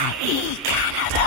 Paris, Canada.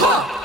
Huh.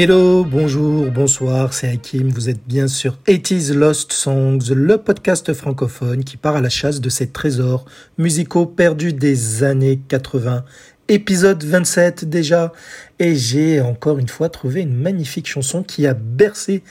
Hello, bonjour, bonsoir, c'est Hakim, vous êtes bien sur 80s Lost Songs, le podcast francophone qui part à la chasse de ces trésors musicaux perdus des années 80. Épisode 27 déjà, et j'ai encore une fois trouvé une magnifique chanson qui a bercé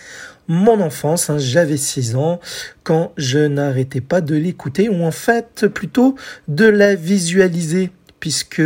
mon enfance, hein. j'avais 6 ans, quand je n'arrêtais pas de l'écouter, ou en fait plutôt de la visualiser, puisque,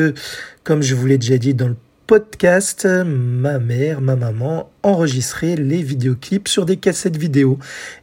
comme je vous l'ai déjà dit dans le podcast, ma mère, ma maman enregistrait les vidéoclips sur des cassettes vidéo.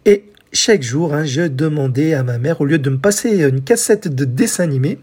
Et chaque jour, hein, je demandais à ma mère, au lieu de me passer une cassette de dessin animé,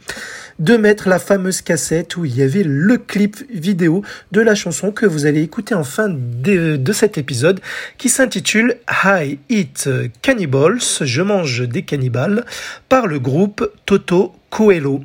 de mettre la fameuse cassette où il y avait le clip vidéo de la chanson que vous allez écouter en fin de, de cet épisode qui s'intitule I Eat Cannibals, je mange des cannibales, par le groupe Toto Coelho.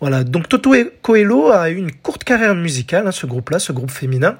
Voilà, donc Toto Coelho a eu une courte carrière musicale, hein, ce groupe-là, ce groupe féminin,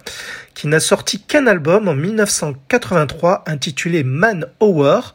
qui n'a sorti qu'un album en 1983 intitulé Man Hour.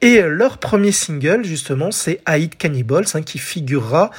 Et leur premier single, justement, c'est Haït Cannibals, hein, qui figurera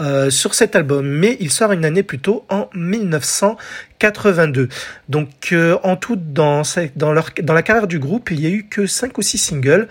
euh, sur cet album. Mais il sort une année plus tôt, en 1982. Donc, euh, en tout, dans, dans, leur, dans la carrière du groupe, il y a eu que 5 ou 6 singles.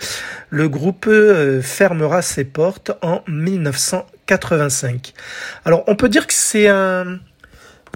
Le groupe euh, fermera ses portes en 1985. Alors, on peut dire que c'est un,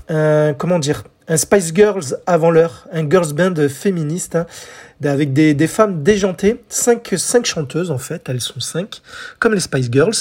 un, comment dire, un Spice Girls avant l'heure, un girls band féministe, hein, avec des, femmes déjantées, cinq, cinq chanteuses en fait, elles sont cinq, comme les Spice Girls.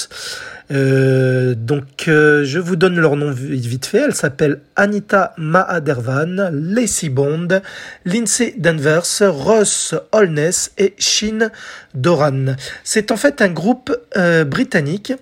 Euh, donc euh, je vous donne leur nom vite fait, elles s'appellent Anita Mahadervan, Lacey Bond, Lindsay Danvers, Ross Holness et Shin Doran. C'est en fait un groupe euh, britannique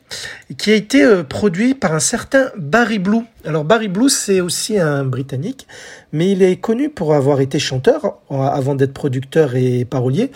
qui a été produit par un certain Barry Blue. Alors Barry Blue c'est aussi un britannique, mais il est connu pour avoir été chanteur avant d'être producteur et parolier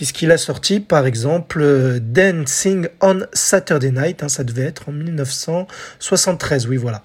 puisqu'il a sorti par exemple Dancing on Saturday Night, hein, ça devait être en 1973, oui voilà.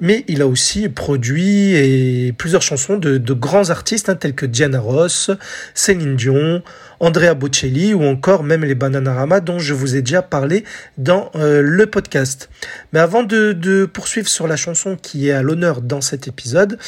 Mais il a aussi produit et plusieurs chansons de, grands artistes hein, tels que Diana Ross, Céline Dion, Andrea Bocelli ou encore même les Bananarama dont je vous ai déjà parlé dans euh, le podcast. Mais avant de, de, poursuivre sur la chanson qui est à l'honneur dans cet épisode,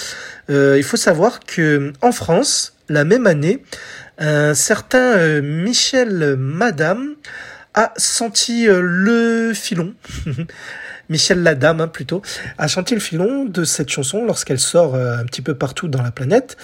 euh, il faut savoir que en France, la même année, un certain euh, Michel Madame a senti euh, le filon. Michel Ladame hein, plutôt, a senti le filon de cette chanson lorsqu'elle sort euh, un petit peu partout dans la planète.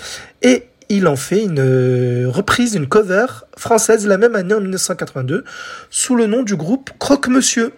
Et il en fait une reprise, une cover française la même année en 1982 sous le nom du groupe Croque Monsieur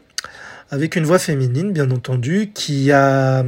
avec une voix féminine bien entendu qui a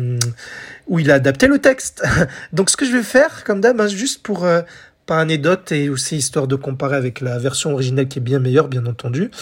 où il a adapté le texte. Donc ce que je vais faire comme d'hab hein, juste pour par anecdote et aussi histoire de comparer avec la version originale qui est bien meilleure, bien entendu.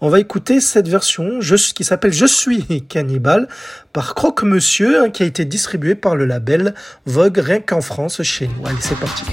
On va écouter cette version qui s'appelle Je suis cannibale par Croque Monsieur, hein, qui a été distribué par le label Vogue rien qu'en France chez nous. Allez, c'est parti.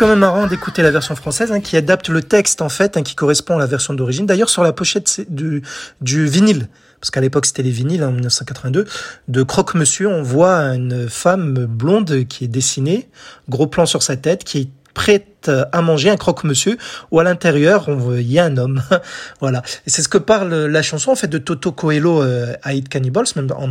Quand même marrant d'écouter la version française hein, qui adapte le texte en fait, hein, qui correspond à la version d'origine. D'ailleurs, sur la pochette du, du vinyle, parce qu'à l'époque c'était les vinyles en 1982, de Croque Monsieur, on voit une femme blonde qui est dessinée, gros plan sur sa tête, qui est prête à manger un croque-monsieur où à l'intérieur il y a un homme. voilà. Et c'est ce que parle la chanson en fait de Toto Coelho euh, Eat Cannibals même en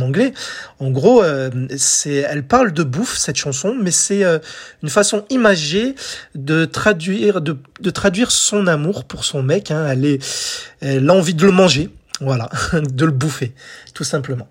anglais. En gros, euh, c'est elle parle de bouffe cette chanson, mais c'est euh, une façon imagée de traduire de, de, traduire son amour pour son mec. Hein. Elle est elle a envie de le manger. Voilà, de le bouffer, tout simplement.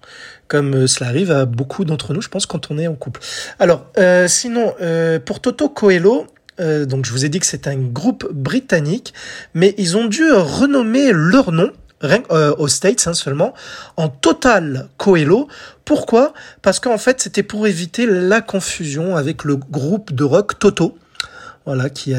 Comme euh, cela arrive à beaucoup d'entre nous, je pense, quand on est en couple. Alors, euh, sinon, euh, pour Toto Coelho, donc je vous ai dit que c'est un groupe britannique, mais ils ont dû renommer leur nom aux States hein, seulement, en Total Coelho. Pourquoi? Parce qu'en fait, c'était pour éviter la confusion avec le groupe de rock Toto, voilà, qui,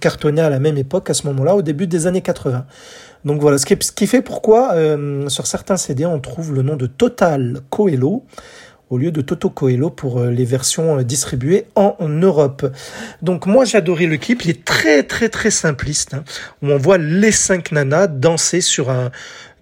cartonnait à la même époque, à ce moment-là, au début des années 80. Donc voilà, ce qui, ce qui fait pourquoi euh, sur certains CD on trouve le nom de Total Coelho au lieu de Toto Coelho pour euh, les versions euh, distribuées en Europe. Donc moi j'adorais le clip, il est très très très simpliste, hein, où on voit les cinq nanas danser sur un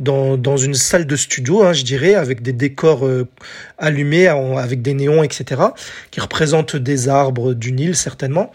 dans, dans une salle de studio, hein, je dirais, avec des décors euh, allumés, avec des néons, etc., qui représentent des arbres du Nil certainement.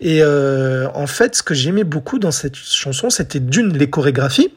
Et en fait, ce que j'aimais beaucoup dans cette chanson, c'était d'une les chorégraphies,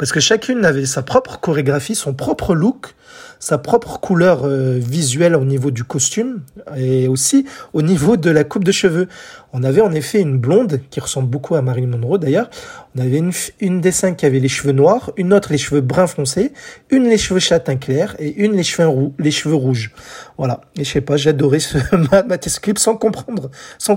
parce que chacune avait sa propre chorégraphie, son propre look sa propre couleur euh, visuelle au niveau du costume et aussi au niveau de la coupe de cheveux. On avait en effet une blonde qui ressemble beaucoup à Marilyn Monroe d'ailleurs. On avait une, une des cinq qui avait les cheveux noirs, une autre les cheveux brun foncé, une les cheveux châtain clair et une les cheveux, roux, les cheveux rouges. Voilà. Et je sais pas, j'adorais ce ce clip sans comprendre, sans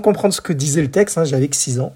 comprendre ce que disait le texte. Hein, J'avais que 6 ans.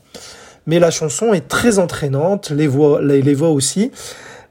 Mais la chanson est très entraînante, les voix, les voix aussi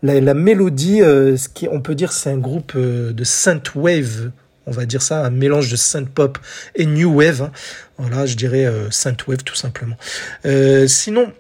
la, mélodie, euh, ce qui, on peut dire, c'est un groupe euh, de synth wave. On va dire ça, un mélange de synth pop et new wave. Hein. Voilà, je dirais euh, synth wave tout simplement. sinon,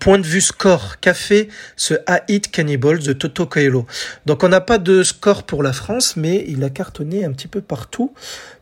Point de vue score, qu'a fait ce A Hit Cannibals de Toto Coelho. Donc on n'a pas de score pour la France, mais il a cartonné un petit peu partout,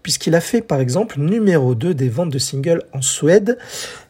puisqu'il a fait par exemple numéro 2 des ventes de singles en Suède,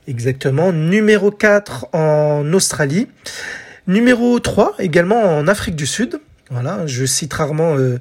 exactement, numéro 4 en Australie, Numéro 3, également en Afrique du Sud. Voilà, je cite rarement euh,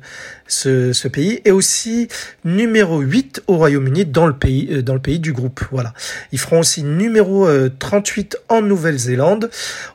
ce, ce, pays. Et aussi numéro 8 au Royaume-Uni dans le pays euh, dans le pays du groupe. Voilà. Ils feront aussi numéro 38 euh, en Nouvelle-Zélande.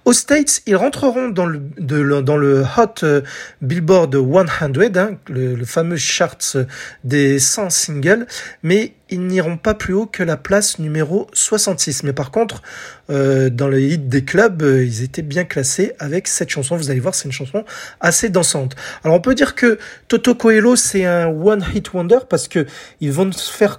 Aux States, ils rentreront dans le dans le Hot Billboard 100, hein, le, le fameux charts des 100 singles, mais ils n'iront pas plus haut que la place numéro 66. Mais par contre, euh, dans le hit des clubs, euh, ils étaient bien classés avec cette chanson. Vous allez voir, c'est une chanson assez dansante. Alors on peut dire que Toto Coelho, c'est un one hit wonder parce que ils vont se faire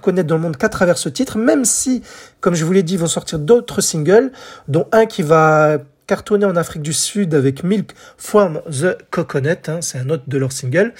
connaître dans le monde qu'à travers ce titre, même si, comme je vous l'ai dit, ils vont sortir d'autres singles, dont un qui va cartonné en Afrique du Sud avec Milk from the Coconut, hein, c'est un autre de leur single.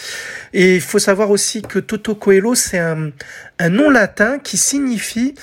Et il faut savoir aussi que Toto Coelho, c'est un nom latin qui signifie,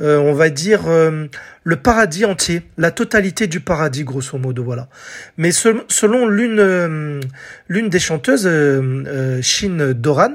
euh, on va dire, euh, le paradis entier, la totalité du paradis, grosso modo, voilà. Mais selon l'une euh, l'une des chanteuses, euh, Shin Doran,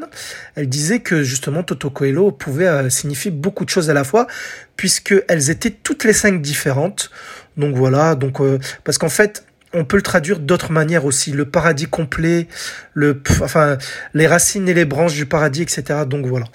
elle disait que justement Toto Coelho pouvait signifier beaucoup de choses à la fois, puisqu'elles étaient toutes les cinq différentes. Donc voilà, donc euh, parce qu'en fait, on peut le traduire d'autres manières aussi. Le paradis complet, le, enfin, les racines et les branches du paradis, etc. Donc voilà.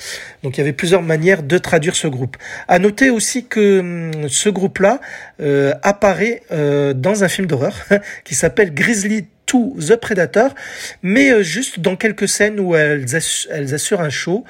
Donc il y avait plusieurs manières de traduire ce groupe. À noter aussi que hum, ce groupe-là euh, apparaît euh, dans un film d'horreur qui s'appelle Grizzly to The Predator, mais euh, juste dans quelques scènes où elles, elles assurent un show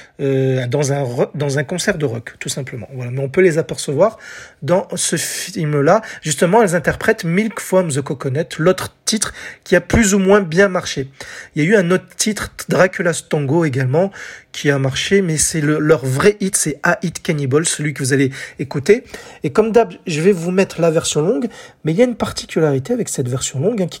euh, dans un dans un concert de rock, tout simplement. Voilà, mais on peut les apercevoir dans ce film-là. Justement, elles interprètent Milk from the Coconut, l'autre titre qui a plus ou moins bien marché. Il y a eu un autre titre, Dracula's Tango également, qui a marché, mais c'est le, leur vrai hit, c'est A Hit Cannibal, celui que vous allez écouter. Et comme d'hab, je vais vous mettre la version longue, mais il y a une particularité avec cette version longue hein, qui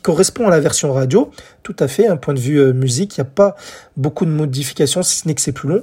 correspond à la version radio, tout à fait, un point de vue euh, musique, il n'y a pas beaucoup de modifications, si ce n'est que c'est plus long.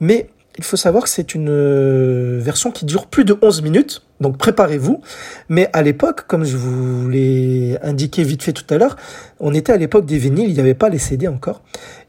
Mais il faut savoir que c'est une euh, version qui dure plus de 11 minutes, donc préparez-vous. Mais à l'époque, comme je vous l'ai indiqué vite fait tout à l'heure, on était à l'époque des vinyles, il n'y avait pas les CD encore.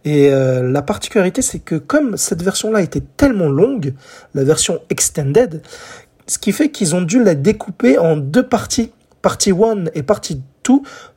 Et euh, la particularité, c'est que comme cette version-là était tellement longue, la version extended, ce qui fait qu'ils ont dû la découper en deux parties, partie 1 et partie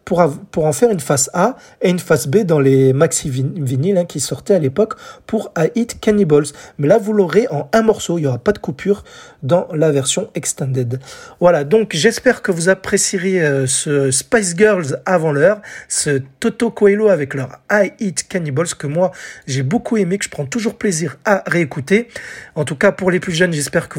pour, en faire une face A et une face B dans les maxi vinyles hein, qui sortaient à l'époque pour I Eat Cannibals. Mais là, vous l'aurez en un morceau, il n'y aura pas de coupure dans la version extended. Voilà, donc j'espère que vous apprécierez euh, ce Spice Girls avant l'heure, ce Toto Coelho avec leur I Eat Cannibals que moi j'ai beaucoup aimé, que je prends toujours plaisir à réécouter. En tout cas, pour les plus jeunes, j'espère que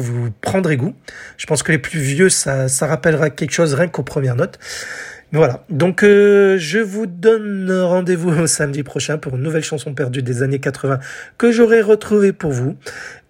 vous prendrez goût. Je pense que les plus vieux, ça, ça rappellera quelque chose rien qu'aux premières notes. Voilà, donc euh, je vous donne rendez-vous samedi prochain pour une nouvelle chanson perdue des années 80 que j'aurai retrouvée pour vous.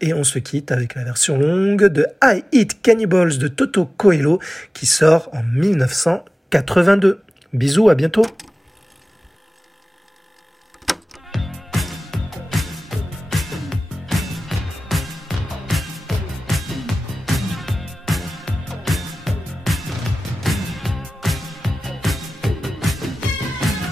Et on se quitte avec la version longue de I Eat Cannibals de Toto Coelho qui sort en 1982. Bisous, à bientôt